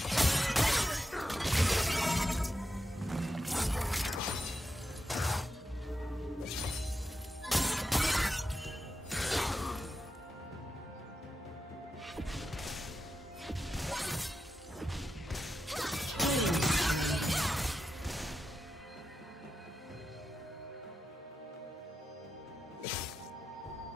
you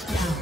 Shut down.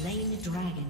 slain the dragon.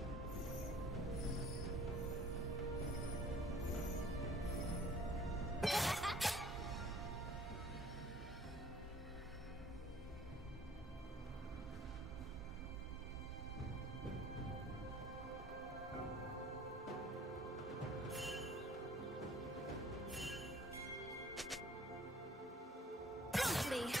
me.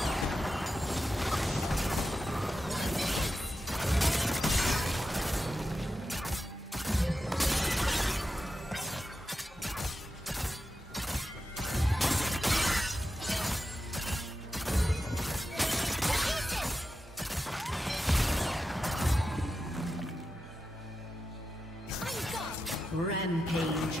Rampage.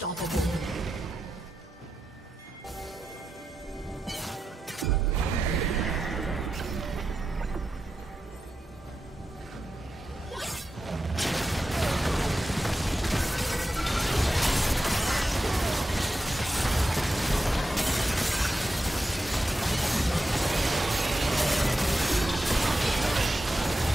Double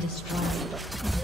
Destroyed.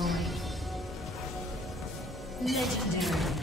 Destroyed. Legendary.